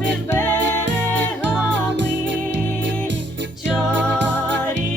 поміж берегами чарівниця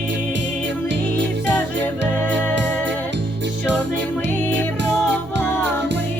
живе, з чорними бровами,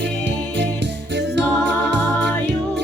знаю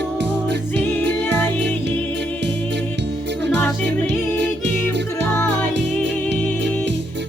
зілля її в нашім ріднім краї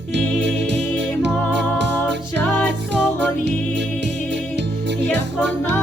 і як вона.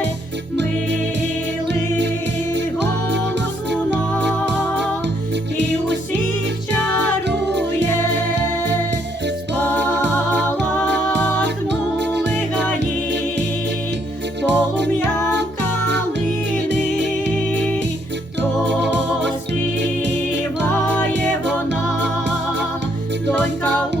engkau